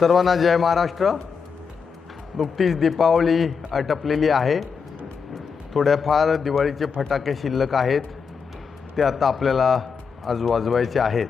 सर्वांना जय महाराष्ट्र. नुकतीच दीपावली आटपलेली आहे. थोड्याफार दिवाळीचे फटाके शिल्लक आहेत. ते आता आपल्याला आज वाजवायचे आहेत.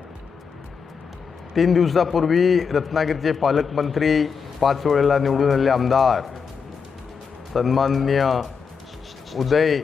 तीन दिवसापूर्वी रत्नागिरीचे पालकमंत्री पाच वेळेला निवडून आलेले आमदार सन्माननीय उदय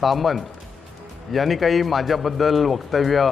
सामंत यांनी काही माझ्याबद्दल वक्तव्य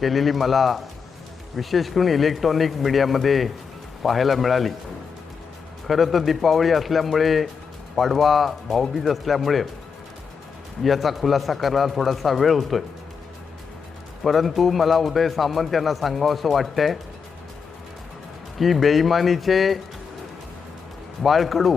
केलेली मला विशेष करून इलेक्ट्रॉनिक मीडियामध्ये पाहायला मिळाली. खरं तर दीपावली असल्यामुळे पाडवा भाऊबीज असल्यामुळे याचा खुलासा करायला थोडासा वेळ होतो आहे परंतु मला उदय सामंत यांना सांगावं असं वाटतं आहे की बेईमानीचे बाळकडू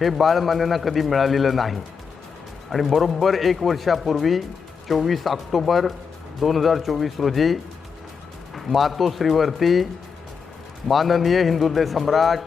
हे बाळमान्यांना कधी मिळालेलं नाही. आणि बरोबर एक वर्षापूर्वी चोवीस ऑक्टोबर दोन हजार चोवीस रोजी मातोश्रीवरती माननीय हिंदुदय सम्राट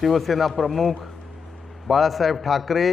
शिवसेना प्रमुख बाळासाहेब ठाकरे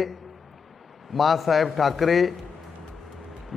मासाहेब ठाकरे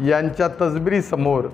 यांच्या तजबिरीसमोर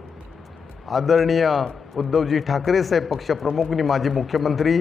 आदरणीय उद्धवजी ठाकरे साहेब पक्षप्रमुख आणि माजी मुख्यमंत्री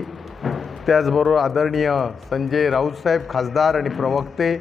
त्याचबरोबर आदरणीय संजय राऊतसाहेब खासदार आणि प्रवक्ते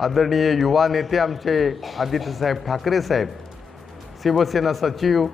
आदरणीय युवा नेते आमचे आदित्यसाहेब ठाकरे साहेब शिवसेना सचिव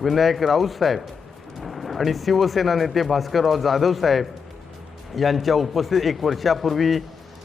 विनायक राऊत साहेब आणि शिवसेना नेते भास्करराव जाधव साहेब यांच्या उपस्थित एक वर्षापूर्वी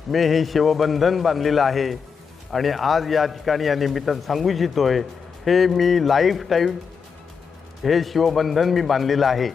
मी हे शिवबंधन बांधलेलं आहे. आणि आज या ठिकाणी या निमित्तानं सांगू इच्छितो आहे हे मी लाईफ टाईम हे शिवबंधन मी बांधलेलं आहे.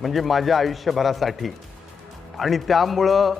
म्हणजे माझ्या आयुष्यभरासाठी. आणि त्यामुळं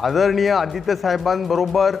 आदरणीय आदित्य साहेबांबरोबर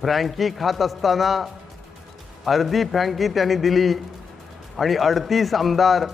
फ्रँकी खात असताना अर्धी फ्रँकी त्यांनी दिली. आणि अडतीस आमदार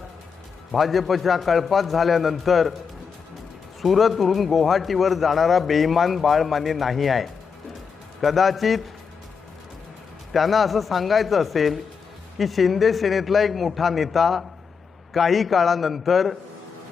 भाजपच्या कळपात झाल्यानंतर सुरतवरून गुवाहाटीवर जाणारा बेईमान बाळमाने नाही आहे. कदाचित त्यांना असं सांगायचं असेल की शिंदे सेनेतला एक मोठा नेता काही काळानंतर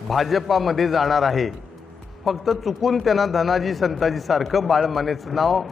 भाजपामध्ये जाणार आहे. फक्त चुकून त्यांना धनाजी संताजीसारखं बाळमानेचं नाव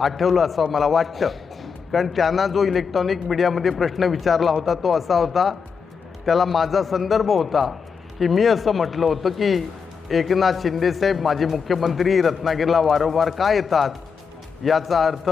आठवलं असं मला वाटतं. कारण त्यांना जो इलेक्ट्रॉनिक मीडियामध्ये प्रश्न विचारला होता तो असा होता त्याला माझा संदर्भ होता की मी असं म्हटलं होतं की एकनाथ शिंदेसाहेब माजी मुख्यमंत्री रत्नागिरीला वारंवार का येतात? याचा अर्थ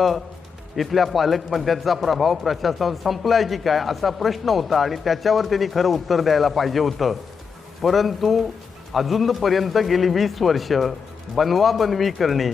इथल्या पालकमंत्र्यांचा प्रभाव प्रशासनावर संपला आहे की काय असा प्रश्न होता आणि त्याच्यावर त्यांनी खरं उत्तर द्यायला पाहिजे होतं. परंतु अजूनपर्यंत गेली वीस वर्ष बनवाबनवी करणे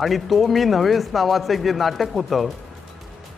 आणि तो मी नव्हेच नावाचं एक जे नाटक होतं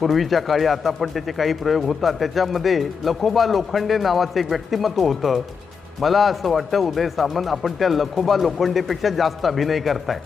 पूर्वीच्या काळी आता पण त्याचे काही प्रयोग होतात. त्याच्यामध्ये लखोबा लोखंडे नावाचं एक व्यक्तिमत्व होतं. मला असं वाटतं उदय सामंत आपण त्या लखोबा लोखंडेपेक्षा जास्त अभिनय करताय.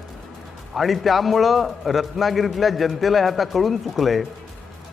आणि त्यामुळं रत्नागिरीतल्या जनतेला हे आता कळून चुकलं आहे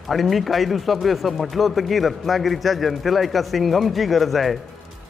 आणि मी काही दिवसापूर्वी असं म्हटलं होतं की रत्नागिरीच्या जनतेला एका सिंघमची गरज आहे.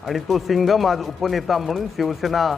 आणि तो सिंघम आज उपनेता म्हणून शिवसेना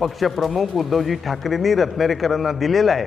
पक्षप्रमुख उद्धवजी ठाकरेंनी रत्नागिरीकरांना दिलेला आहे.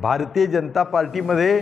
भारतीय जनता पार्टीमध्ये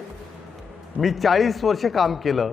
मी चाळीस वर्ष काम केलं.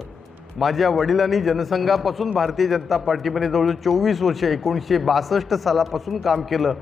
माझ्या वडिलांनी जनसंघापासून भारतीय जनता पार्टीमध्ये जवळजवळ चोवीस वर्ष एकोणीसशे बासष्ट सालापासून काम केलं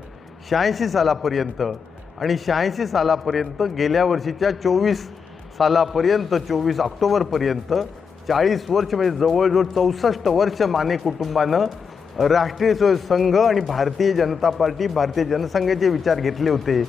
शहाऐंशी सालापर्यंत. आणि शहाऐंशी सालापर्यंत गेल्या वर्षीच्या चोवीस सालापर्यंत चोवीस ऑक्टोबरपर्यंत चाळीस वर्ष म्हणजे जवळजवळ चौसष्ट वर्ष माने कुटुंबानं राष्ट्रीय स्वयं संघ आणि भारतीय जनता पार्टी भारतीय जनसंघाचे विचार घेतले होते.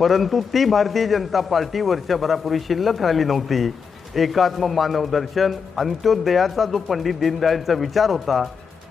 परंतु ती भारतीय जनता पार्टी वर्षभरापूर्वी शिल्लक राहिली नव्हती. एकात्म मानवदर्शन अंत्योदयाचा जो पंडित दीनदयाळचा विचार होता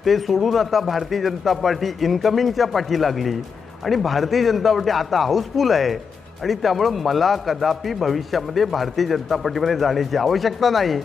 ते सोडून आता भारतीय जनता पार्टी इन्कमिंगच्या पाठी लागली. आणि भारतीय जनता पार्टी आता हाऊसफुल आहे. आणि त्यामुळं मला कदापि भविष्यामध्ये भारतीय जनता पार्टीमध्ये जाण्याची आवश्यकता नाही.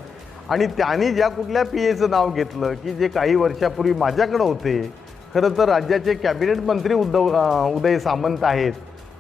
आणि त्यांनी ज्या कुठल्या पी एचं नाव घेतलं की जे काही वर्षापूर्वी माझ्याकडं होते खरं तर राज्याचे कॅबिनेट मंत्री उद्धव उदय सामंत आहेत.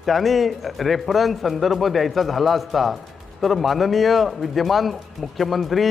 त्यांनी रेफरन्स संदर्भ द्यायचा झाला असता. तर माननीय विद्यमान मुख्यमंत्री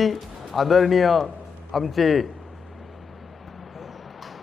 आदरणीय आमचे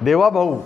देवाभाऊ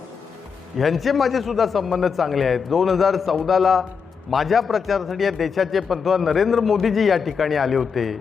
ह्यांचे माझेसुद्धा संबंध चांगले आहेत. दोन हजार चौदाला माझ्या प्रचारासाठी या देशाचे पंतप्रधान नरेंद्र मोदीजी या ठिकाणी आले होते.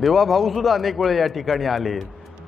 देवाभाऊसुद्धा अनेक वेळा या ठिकाणी आले.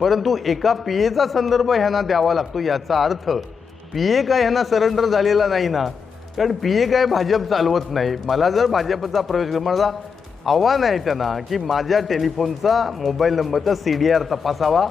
परंतु एका पी एचा संदर्भ ह्यांना द्यावा लागतो याचा अर्थ पी ए काय ह्यांना सरेंडर झालेला नाही ना. कारण पी ए काय भाजप चालवत नाही. मला जर भाजपचा प्रवेश माझा आव्हान आहे त्यांना की माझ्या टेलिफोनचा मोबाईल नंबरचा सी डी आर तपासावा.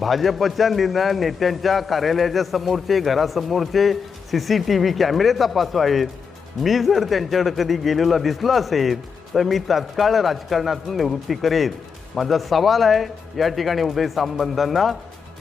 भाजपच्या निर्णय नेत्यांच्या कार्यालयाच्या समोरचे घरासमोरचे सी सी टी व्ही कॅमेरे तपासवावेत. मी जर त्यांच्याकडे कधी गेलेला दिसलो असेल तर मी तात्काळ राजकारणातून निवृत्ती करेन. माझा सवाल आहे या ठिकाणी उदय सामबंधांना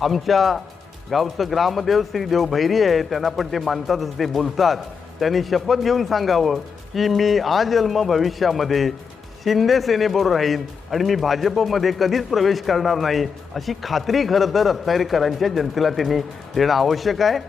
आमच्या गावचं ग्रामदेव श्री देव भैरी आहे त्यांना पण ते मानतातच ते बोलतात. त्यांनी शपथ घेऊन सांगावं की मी आजन्म भविष्यामध्ये शिंदे सेनेबरोबर राहीन आणि मी भाजपमध्ये कधीच प्रवेश करणार नाही अशी खात्री खरं तर रत्नागिरीकरांच्या जनतेला त्यांनी देणं आवश्यक आहे.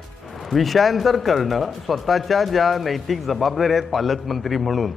विषयांतर करणं स्वतःच्या ज्या नैतिक जबाबदाऱ्या आहेत पालकमंत्री म्हणून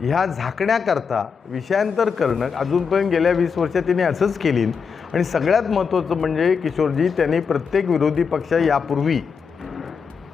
ह्या झाकण्याकरता विषयांतर करणं अजूनपर्यंत गेल्या वीस वर्षात त्यांनी असंच केली आणि सगळ्यात महत्त्वाचं म्हणजे किशोरजी त्यांनी प्रत्येक विरोधी पक्ष यापूर्वी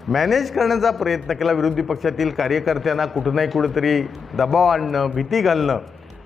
मॅनेज करण्याचा प्रयत्न केला विरोधी पक्षातील कार्यकर्त्यांना कुठं नाही कुठंतरी दबाव आणणं भीती घालणं.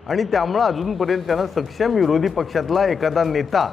आणि त्यामुळं अजूनपर्यंत त्यांना सक्षम विरोधी पक्षातला एखादा नेता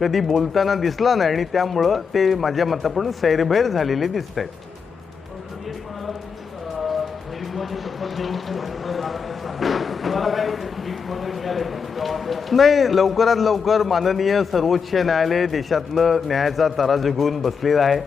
कधी बोलताना दिसला नाही आणि त्यामुळं ते माझ्या मतापण सैरभैर झालेले दिसत आहेत नाही नाही लवकरात लवकर माननीय सर्वोच्च न्यायालय देशातलं न्यायाचा तराजू घेऊन बसलेलं आहे.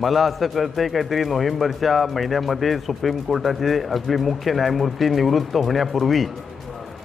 मला असं कळतंय काहीतरी नोव्हेंबरच्या महिन्यामध्ये सुप्रीम कोर्टाचे आपली मुख्य न्यायमूर्ती निवृत्त होण्यापूर्वी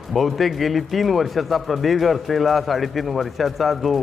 बहुतेक गेली तीन वर्षाचा प्रदीर्घ असलेला साडेतीन वर्षाचा जो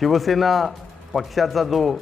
शिवसेना पक्षाचा जो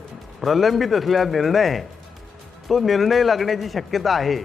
प्रलंबित असलेला निर्णय आहे तो निर्णय लागण्याची शक्यता आहे.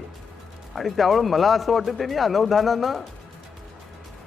आणि त्यामुळे मला असं वाटतं त्यांनी अनवधानानं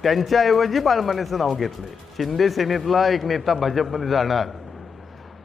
त्यांच्याऐवजी बाळमानेचं नाव घेतलं आहे शिंदे सेनेतला एक नेता भाजपमध्ये जाणार.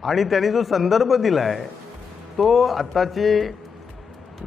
आणि त्यांनी जो संदर्भ दिला आहे तो आत्ताचे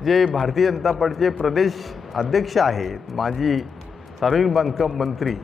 जे भारतीय जनता पार्टीचे प्रदेश अध्यक्ष आहेत माजी सार्वजनिक बांधकाम मंत्री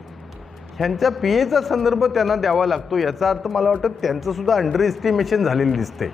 ह्यांच्या पी एचा संदर्भ त्यांना द्यावा लागतो याचा अर्थ मला वाटतं त्यांचंसुद्धा अंडर एस्टिमेशन झालेलं दिसते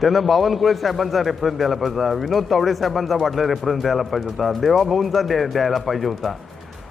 त्यांना बावनकुळे साहेबांचा रेफरन्स द्यायला पाहिजे होता विनोद तावडे साहेबांचा वाटलं रेफरन्स द्यायला पाहिजे होता देवाभाऊंचा द्या द्यायला पाहिजे होता.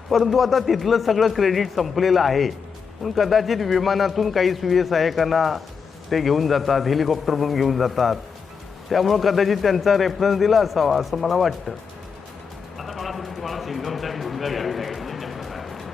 परंतु आता तिथलं सगळं क्रेडिट संपलेलं आहे. म्हणून कदाचित विमानातून काही सुये ते घेऊन जातात हेलिकॉप्टरमधून घेऊन जातात. त्यामुळं कदाचित त्यांचा रेफरन्स दिला असावा असं मला वाटतं. म्हणजे?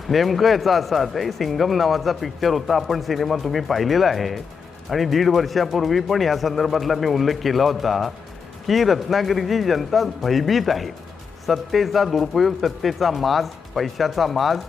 नेमकं याचा असा ते सिंगम नावाचा पिक्चर होता आपण सिनेमा तुम्ही पाहिलेला आहे. आणि दीड वर्षापूर्वी पण ह्या संदर्भातला मी उल्लेख केला होता की रत्नागिरीची जनता भयभीत आहे. सत्तेचा दुरुपयोग सत्तेचा माज पैशाचा माज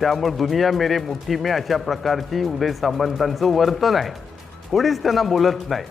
त्यामुळे दुनिया मेरे मुठ्ठी मे अशा प्रकारची उदय सामंतांचं वर्तन आहे. कोणीच त्यांना बोलत नाही.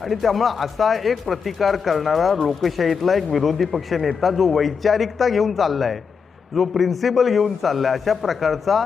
आणि त्यामुळं असा एक प्रतिकार करणारा लोकशाहीतला एक विरोधी पक्ष नेता जो वैचारिकता घेऊन चालला आहे जो प्रिन्सिपल घेऊन चालला आहे अशा प्रकारचा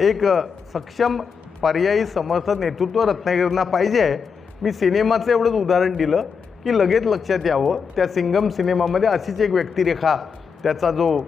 एक सक्षम पर्यायी समर्थ नेतृत्व रत्नागिरींना पाहिजे आहे. मी सिनेमाचं एवढंच उदाहरण दिलं की लगेच लक्षात यावं. त्या सिंगम सिनेमामध्ये अशीच एक व्यक्तिरेखा त्याचा जो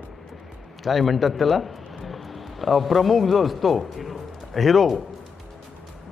काय म्हणतात त्याला? प्रमुख जो असतो हिरो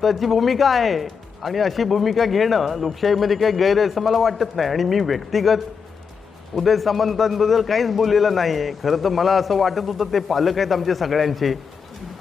त्याची भूमिका आहे. आणि अशी भूमिका घेणं लोकशाहीमध्ये काही गैर आहे असं मला वाटत नाही. आणि मी व्यक्तिगत उदय सामंतांबद्दल काहीच बोललेलं नाही आहे खरं तर मला असं वाटत होतं ते पालक आहेत आमचे सगळ्यांचे.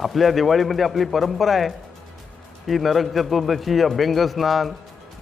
आपल्या दिवाळीमध्ये आपली परंपरा आहे की नरक चतुर्दशी अभ्यंगस्नान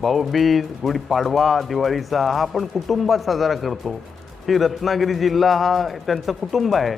भाऊबीज गुढी पाडवा दिवाळीचा हा आपण कुटुंबात साजरा करतो. ही रत्नागिरी जिल्हा हा त्यांचं कुटुंब आहे.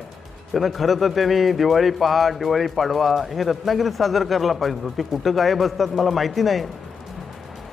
त्यानं खरं तर त्यांनी दिवाळी पहाट दिवाळी पाडवा हे रत्नागिरीत साजरं करायला पाहिजे होतं. ते कुठं गायब असतात मला माहिती नाही.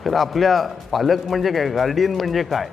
तर आपल्या पालक म्हणजे काय? गार्डियन म्हणजे काय?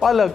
पालक.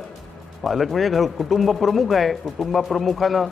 पालक म्हणजे घर कुटुंब प्रमुख आहे. कुटुंबाप्रमुखानं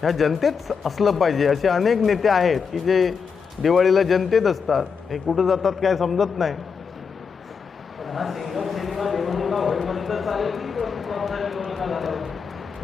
ह्या जनतेत असलं पाहिजे. असे अनेक नेते आहेत की जे दिवाळीला जनतेत असतात. हे कुठं जातात काय समजत नाही.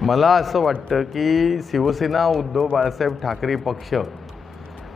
मला असं वाटतं की शिवसेना उद्धव बाळासाहेब ठाकरे पक्ष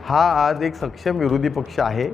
हा आज एक सक्षम विरोधी पक्ष आहे.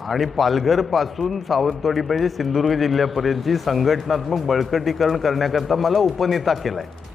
आणि पालघरपासून सावंतवाडी म्हणजे सिंधुदुर्ग जिल्ह्यापर्यंतची संघटनात्मक बळकटीकरण करण्याकरता मला उपनेता केला आहे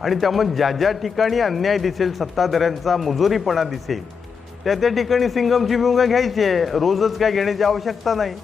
आणि त्यामुळे ज्या ज्या ठिकाणी अन्याय दिसेल सत्ताधाऱ्यांचा मुजोरीपणा दिसेल त्या त्या ठिकाणी सिंगमची भूमिका घ्यायची आहे. रोजच काय घेण्याची आवश्यकता नाही.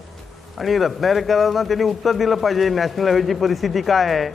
आणि रत्नागिरीकरांना त्यांनी उत्तर दिलं पाहिजे नॅशनल हायवेची परिस्थिती काय आहे?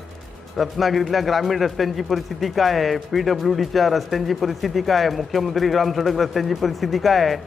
रत्नागिरीतल्या ग्रामीण रस्त्यांची परिस्थिती काय आहे? पी डब्ल्यू डीच्या रस्त्यांची परिस्थिती काय आहे? मुख्यमंत्री ग्रामसडक रस्त्यांची परिस्थिती काय आहे?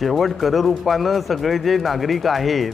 शेवट कररूपानं सगळे जे नागरिक आहेत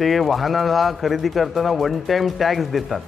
ते वाहनाला खरेदी करताना वन टाईम टॅक्स देतात.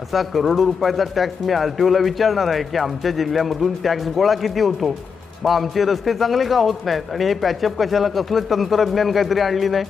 असा करोडो रुपयाचा टॅक्स मी आर टी ओला विचारणार आहे की आमच्या जिल्ह्यामधून टॅक्स गोळा किती होतो? मग आमचे रस्ते चांगले का होत नाहीत? आणि हे पॅचअप कशाला? कसलं तंत्रज्ञान काहीतरी आणली नाही?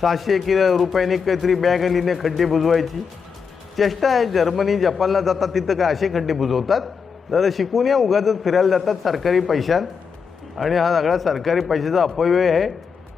सहाशे कि रुपयाने काहीतरी बॅग आली नाही खड्डे बुजवायची. चेष्टा आहे जर्मनी जपानला जातात तिथं काय असे खड्डे बुजवतात? जरा शिकून या उगाच फिरायला जातात सरकारी पैशात. आणि हा सगळा सरकारी पैशाचा अपव्यय आहे.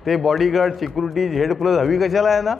ते बॉडीगार्ड सिक्युरिटीज हेड प्लस हवी कशाला आहे ना?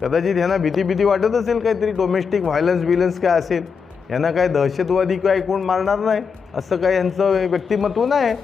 कदाचित ह्यांना भीती भीती वाटत असेल काहीतरी डोमेस्टिक व्हायलन्स बिलन्स काय असेल? यांना काय दहशतवादी काय कोण मारणार नाही? असं काय यांचं व्यक्तिमत्व नाही.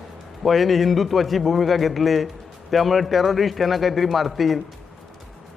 व यांनी हिंदुत्वाची भूमिका घेतली. त्यामुळे टेररिस्ट यांना काहीतरी मारतील.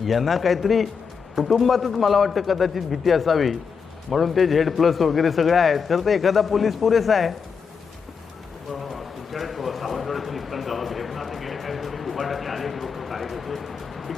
यांना काहीतरी कुटुंबातच मला वाटतं कदाचित भीती असावी. म्हणून ते झेड प्लस वगैरे सगळे आहेत. तर ते एखादा पोलीस पुरेसा आहे.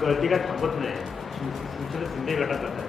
काय थांबत नाही. शिवसेना शिंदे गटात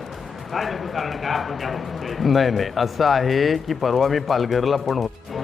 काय नेमकं कारण काय आपण त्याबाबत नाही नाही. असं आहे की परवा मी पालघरला पण होतो?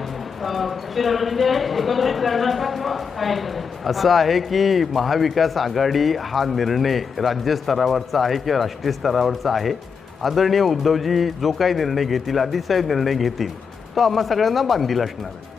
असं आहे की महाविकास आघाडी हा निर्णय राज्यस्तरावरचा आहे किंवा राष्ट्रीय स्तरावरचा आहे. आदरणीय उद्धवजी जो काही निर्णय घेतील आदिसाहेब निर्णय घेतील तो आम्हा सगळ्यांना बांधील असणार आहे.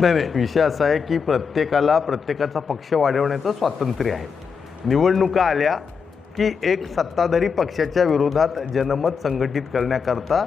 नाही नाही. विषय असा आहे की प्रत्येकाला प्रत्येकाचा पक्ष वाढवण्याचं स्वातंत्र्य आहे. निवडणुका आल्या की एक सत्ताधारी पक्षाच्या विरोधात जनमत संघटित करण्याकरता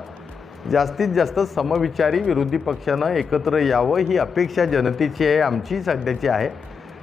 जास्तीत जास्त समविचारी विरोधी पक्षानं एकत्र यावं ही अपेक्षा जनतेची आहे आमची सध्याची आहे.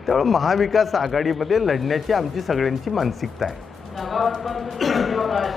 त्यामुळे महाविकास आघाडीमध्ये लढण्याची आमची सगळ्यांची मानसिकता आहे.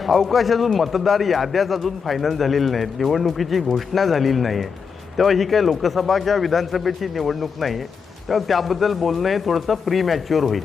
अवकाश अजून मतदार याद्याच अजून फायनल झालेल्या नाहीत. निवडणुकीची घोषणा झालेली नाही आहे तेव्हा ही काही लोकसभा किंवा विधानसभेची निवडणूक नाही तेव्हा त्याबद्दल बोलणं हे थोडंसं प्री मॅच्युअर होईल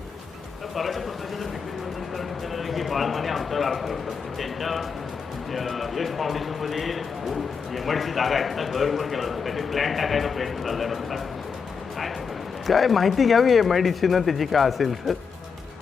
काय माहिती घ्यावी एम आय डी सीनं त्याची काय? असेल तर?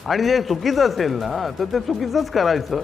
आणि जे चुकीचं असेल ना तर ते चुकीचंच करायचं.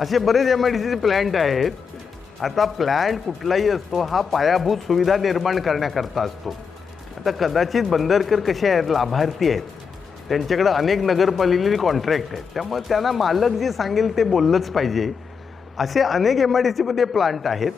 असे बरेच एम आय डी सीचे प्लॅन्ट आहेत आता प्लॅन्ट कुठलाही असतो हा पायाभूत सुविधा निर्माण करण्याकरता असतो. आता कदाचित बंदरकर कसे आहेत लाभार्थी आहेत त्यांच्याकडे अनेक नगरपालिकेचे कॉन्ट्रॅक्ट आहेत त्यामुळे त्यांना मालक जे सांगेल ते बोललंच पाहिजे. असे अनेक एम आय डी सीमध्ये प्लांट आहेत.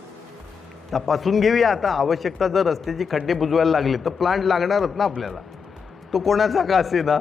तपासून घेऊया आता आवश्यकता जर रस्त्याची खड्डे बुजवायला लागले तर प्लांट लागणारच ना आपल्याला. तो कोणाचा का असे ना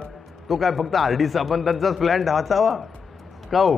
तो काय फक्त आर डी साबंतांचाच प्लॅन्ट असावा का हो?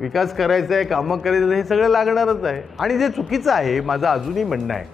विकास करायचा आहे कामं करायचं हे सगळं लागणारच आहे. आणि जे चुकीचं आहे माझं अजूनही म्हणणं आहे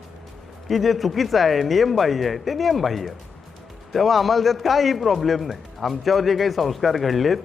की जे चुकीचं आहे नियमबाह्य आहे ते नियमबाह्य. तेव्हा आम्हाला त्यात काहीही प्रॉब्लेम नाही. आमच्यावर जे काही संस्कार घडलेत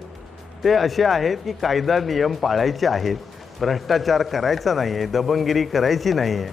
ते असे आहेत की कायदा नियम पाळायचे आहेत भ्रष्टाचार करायचा नाही आहे दबंगिरी करायची नाही आहे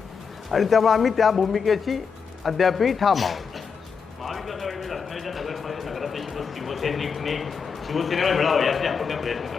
आणि त्यामुळे आम्ही त्या भूमिकेची अद्यापही ठाम आहोत. शिवसेनेला मिळावं यासाठी आपण प्रयत्न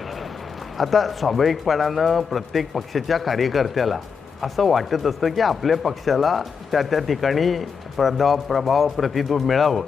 आता स्वाभाविकपणानं प्रत्येक पक्षाच्या कार्यकर्त्याला असं वाटत असतं की आपल्या पक्षाला त्या त्या ठिकाणी प्रभाव प्रभाव प्रतित्व मिळावं.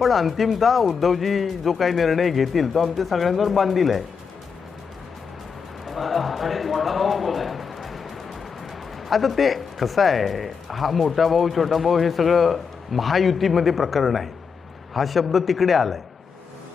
पण अंतिमतः उद्धवजी जो काही निर्णय घेतील तो आमच्या सगळ्यांवर बांधील आहे. आता ते कसं आहे हा मोठा भाऊ छोटा भाऊ हे सगळं महायुतीमध्ये प्रकरण आहे. हा शब्द तिकडे आला आहे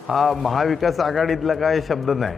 हा महाविकास आघाडीतला काय शब्द नाही.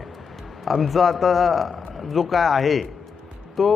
आमचा आता जो काय आहे तो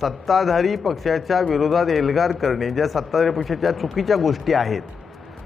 सत्ताधारी पक्षाच्या विरोधात एल्गार करणे ज्या सत्ताधारी पक्षाच्या चुकीच्या गोष्टी आहेत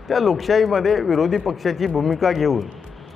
त्या लोकशाहीमध्ये विरोधी पक्षाची भूमिका घेऊन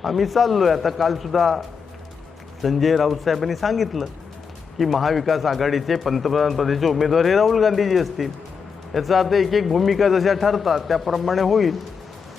आम्ही चाललो आहे आता कालसुद्धा संजय राऊत साहेबांनी सांगितलं की महाविकास आघाडीचे पंतप्रधान पदाचे उमेदवार हे राहुल गांधीजी असतील. याचा अर्थ एक एक भूमिका जशा ठरतात त्याप्रमाणे होईल.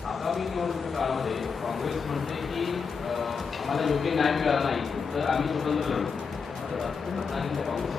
आगामी निवडणुकीच्या काळामध्ये काँग्रेस म्हणते की आम्हाला योग्य न्याय मिळाला नाही.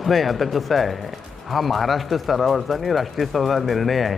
नाही आता कसं आहे हा महाराष्ट्र स्तरावरचा आणि राष्ट्रीय स्तराचा निर्णय आहे.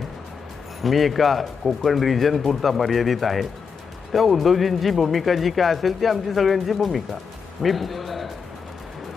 मी एका कोकण रिजन पुरता मर्यादित आहे. तेव्हा उद्धवजींची भूमिका जी काय असेल ती आमची सगळ्यांची भूमिका. मी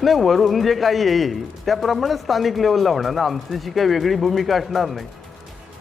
नाही वरून जे काही येईल त्याप्रमाणे स्थानिक लेवलला होणार ना. आमच्याशी काही वेगळी भूमिका असणार नाही.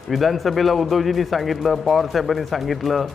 विधानसभेला उद्धवजींनी सांगितलं पवारसाहेबांनी सांगितलं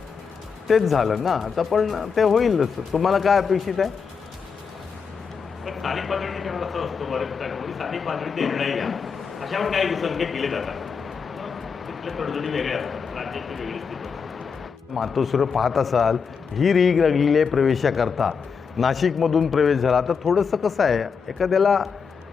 तेच झालं ना. आता पण ते होईलच तुम्हाला काय अपेक्षित आहे? तर स्थानिक पातळीचा केवळ असं असतो बऱ्याच ठिकाणी स्थानिक पातळीचे निर्णय घ्या. अशावर काही संकेत दिले जातात. तिथल्या तडजोडी वेगळ्या असतात राज्याची वेगळी स्थिती मातोश्र पाहत असाल ही रीग लागलेली आहे प्रवेशाकरता. नाशिकमधून प्रवेश झाला. तर थोडंसं कसं आहे एखाद्याला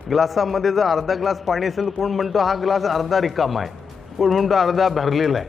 ग्लासामध्ये जर अर्धा ग्लास पाणी असेल कोण म्हणतो हा ग्लास अर्धा रिकामा आहे? कोण म्हणतो अर्धा भरलेला आहे?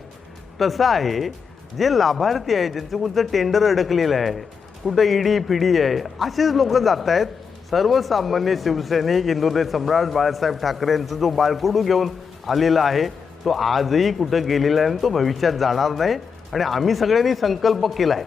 तसं आहे जे लाभार्थी आहे ज्यांचं कोणतं टेंडर अडकलेलं आहे कुठं ईडी फिडी आहे असेच लोक जात आहेत सर्वसामान्य शिवसैनिक हिंदुदय सम्राट बाळासाहेब ठाकरे यांचा जो बाळकुडू घेऊन आलेला आहे तो आजही कुठं गेलेला आहे आणि तो भविष्यात जाणार नाही. आणि आम्ही सगळ्यांनी संकल्प केला आहे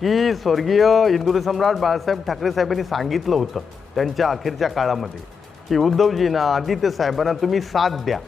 की स्वर्गीय इंदुरे सम्राट बाळासाहेब ठाकरे साहेबांनी सांगितलं होतं त्यांच्या अखेरच्या काळामध्ये की उद्धवजींना आदित्य साहेबांना तुम्ही साथ द्या.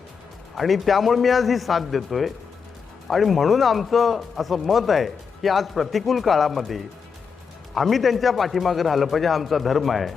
आणि त्यामुळे मी आज ही साथ देतो आहे आणि म्हणून आमचं असं मत आहे की आज प्रतिकूल काळामध्ये आम्ही त्यांच्या पाठीमागं राहिलं पाहिजे हा आमचा धर्म आहे.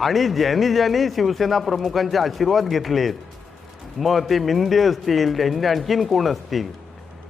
आणि ज्यांनी ज्यांनी शिवसेना प्रमुखांचे आशीर्वाद घेतलेत मग ते मिंदे असतील त्यांनी आणखीन कोण असतील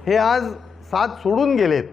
हे आज साथ सोडून गेलेत.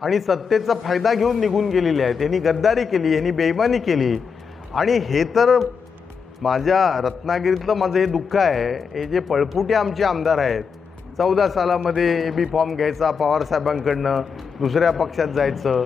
आणि सत्तेचा फायदा घेऊन निघून गेलेले आहेत. यांनी गद्दारी केली यांनी बेईमानी केली. आणि हे तर माझ्या रत्नागिरीतलं माझं हे दुःख आहे. हे जे पळपुटे आमचे आमदार आहेत चौदा सालामध्ये ए बी फॉर्म घ्यायचा पवारसाहेबांकडनं दुसऱ्या पक्षात जायचं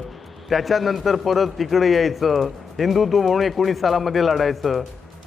त्याच्यानंतर परत तिकडे यायचं. हिंदुत्व म्हणून एकोणीस सालामध्ये लढायचं.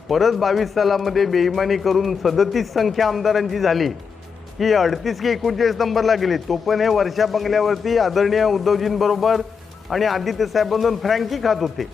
परत बावीस सालामध्ये बेईमानी करून सदतीस संख्या आमदारांची झाली. की अडतीस की एकोणचाळीस नंबरला गेली. तो पण हे वर्षा बंगल्यावरती आदरणीय उद्धवजींबरोबर आणि आदित्यसाहेबांतून फ्रँकी खात होते.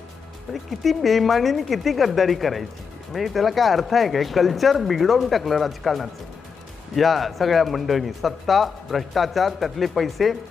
म्हणजे किती बेईमानीने किती गद्दारी करायची. म्हणजे त्याला काय अर्थ आहे काय कल्चर बिघडवून टाकलं राजकारणाचं. या सगळ्या मंडळींनी. सत्ता भ्रष्टाचार त्यातले पैसे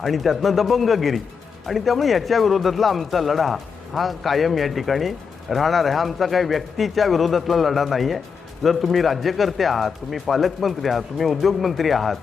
आणि त्यातनं दबंगगिरी. आणि त्यामुळे याच्या विरोधातला आमचा लढा हा कायम या ठिकाणी राहणार आहे. हा आमचा काही व्यक्तीच्या विरोधातला लढा नाही आहे. जर तुम्ही राज्यकर्ते आहात तुम्ही पालकमंत्री आहात तुम्ही उद्योगमंत्री आहात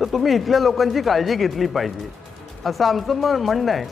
तर तुम्ही इथल्या लोकांची काळजी घेतली पाहिजे असं आमचं म म्हणणं आहे.